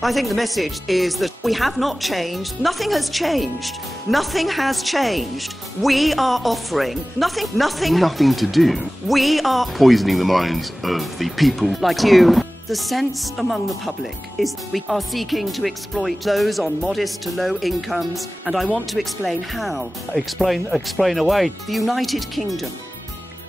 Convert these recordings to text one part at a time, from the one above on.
I think the message is that we have not changed. Nothing has changed. Nothing has changed. We are offering nothing, nothing, Nothing to do. we are Poisoning the minds of the people. like you. The sense among the public is we are seeking to exploit those on modest to low incomes, and I want to explain how. Explain, explain away. The United Kingdom,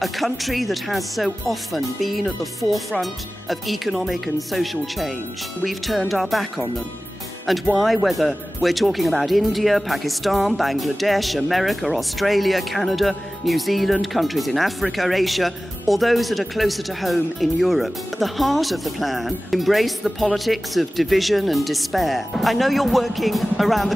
a country that has so often been at the forefront of economic and social change, we've turned our back on them. And why, whether we're talking about India, Pakistan, Bangladesh, America, Australia, Canada, New Zealand, countries in Africa, Asia, or those that are closer to home in Europe. At the heart of the plan, embrace the politics of division and despair. I know you're working around the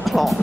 clock.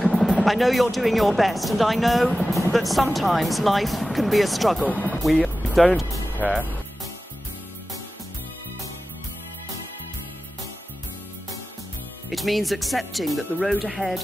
I know you're doing your best, and I know that sometimes life can be a struggle. We don't care. It means accepting that the road ahead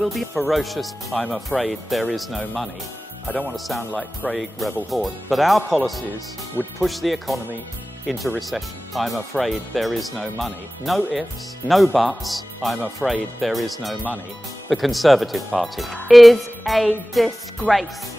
will be ferocious, I'm afraid there is no money. I don't want to sound like Craig Revel Horwood, but our policies would push the economy into recession. I'm afraid there is no money. No ifs, no buts. I'm afraid there is no money. The Conservative Party. is a disgrace.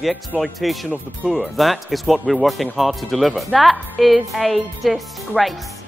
the exploitation of the poor. That is what we're working hard to deliver. That is a disgrace.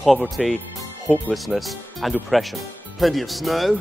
Poverty, hopelessness, and oppression. Plenty of snow,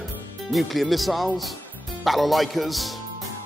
nuclear missiles, balalaikas.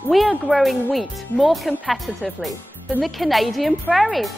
We are growing wheat more competitively than the Canadian prairies.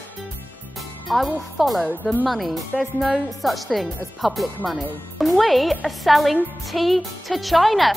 I will follow the money. There's no such thing as public money. And we are selling tea to China.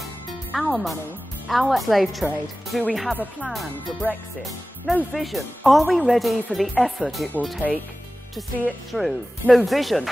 Our money, our slave trade. Do we have a plan for Brexit? No vision. Are we ready for the effort it will take to see it through? No vision.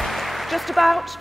Just about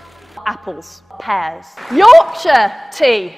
Apples, pears, Yorkshire tea.